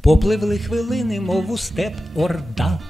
Попливли хвилини, мов у степ орда,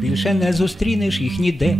більше не зустрінеш їх ніде.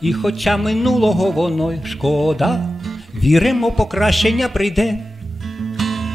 І хоча минулого воно й шкода, віримо, покращення прийде.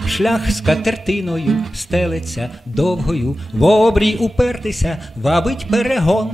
Шлях з катертиною стелиться довгою, в обрій упертися, вабить перегон.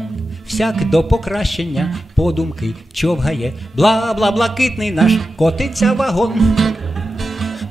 Всяк до покращення подумки човгає, бла бла блакитний наш котиться вагон.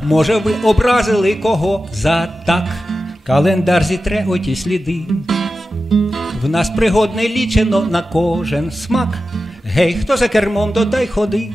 Може, ви образили кого за так? Календар зітре оті сліди. В нас пригод не лічено на кожен смак. Гей, хто за кермом додай ходи.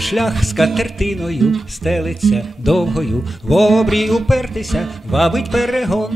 Шлях з катертиною стелиться довгою, в обрій упертися, вабить перегон.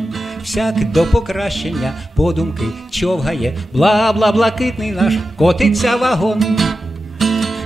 Всяк до покращення подумки човгає, бла бла блакитний наш котиться вагон.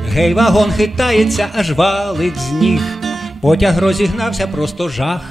Гей, вагон хитається, аж валить з ніг. Потяг розігнався, просто жах.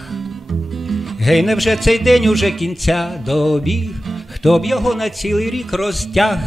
Гей, невже цей день уже кінця добіг? Хто б його на цілий рік розтяг?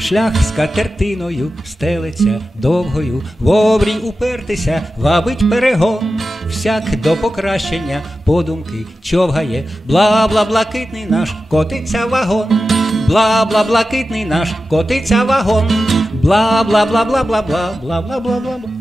Шлях з катертиною стелиться довгою, в упертися, вабить перегон. Всяк до покращення подумки човгає, бла бла блакитний наш котиться вагон. Бла бла блакитний наш котиться вагон. Бла бла бла бла бла бла бла бла бла бла.